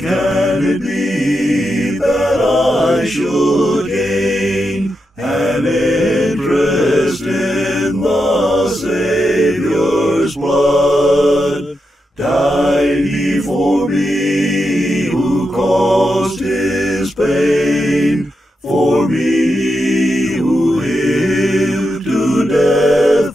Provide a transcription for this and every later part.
can it be that I should gain an interest in the Savior's blood? Died he for me who caused his pain, for me who him to death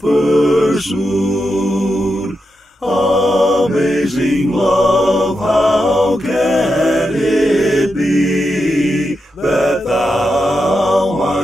pursued. Amazing love,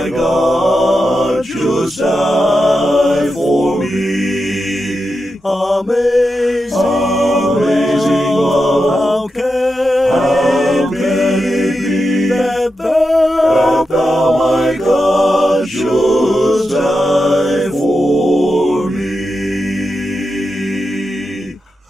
my God, shouldst die for me? Amazing, amazing love, how can, how can it be that thou, that thou, my God, shouldst die for me?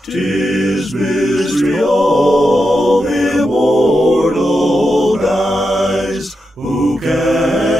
Tis mystery all immortal eyes who can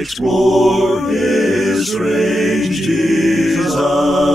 explore his strange design.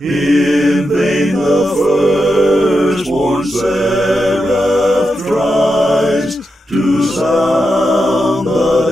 In vain the firstborn seraph tries to sound the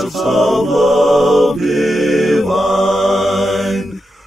depths of love divine.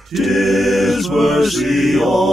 Tis mercy all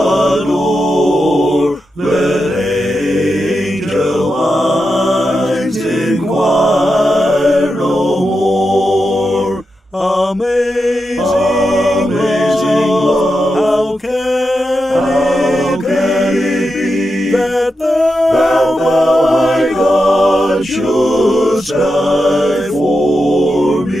shouldst die for me?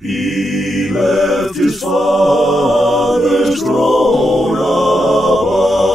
He left his father's throne above,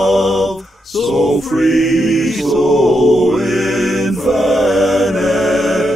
so free, so infinite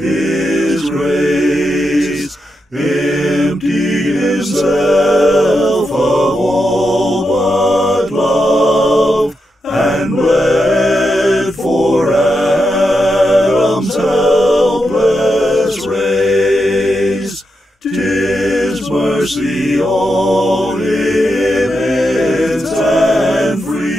his grace, emptied himself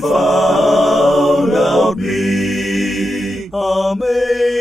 found out me. Amazing,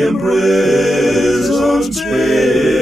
imprisoned spirit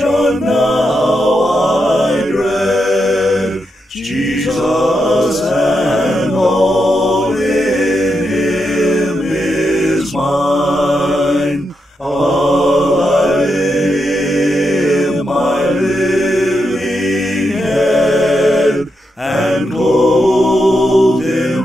condemnation now I dread. Jesus and all in him is mine. Alive in him my living head, and clothed in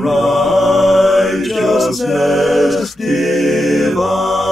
righteousness divine.